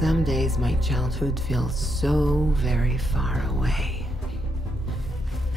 Some days my childhood feels so very far away.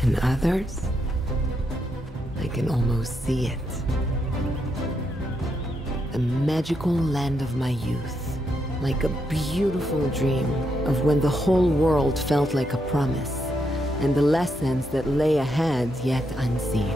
And others, I can almost see it. The magical land of my youth, like a beautiful dream of when the whole world felt like a promise, and the lessons that lay ahead yet unseen.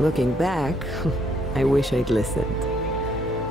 Looking back, I wish I'd listened.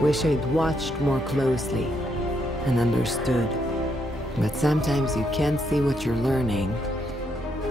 Wish I'd watched more closely and understood. But sometimes you can't see what you're learning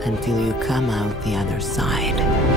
until you come out the other side.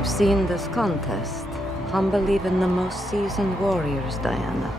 I've seen this contest. Humble even the most seasoned warriors, Diana.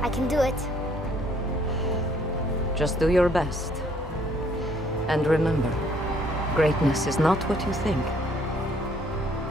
I can do it. Just do your best. And remember, greatness is not what you think.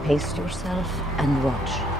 Pace yourself and watch.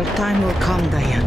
Your time will come, Diana.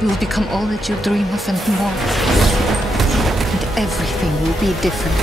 You will become all that you dream of and more. And everything will be different.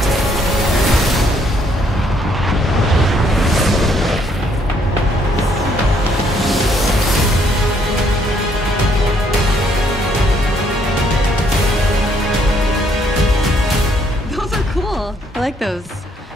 Those are cool. I like those.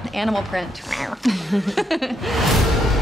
An animal print.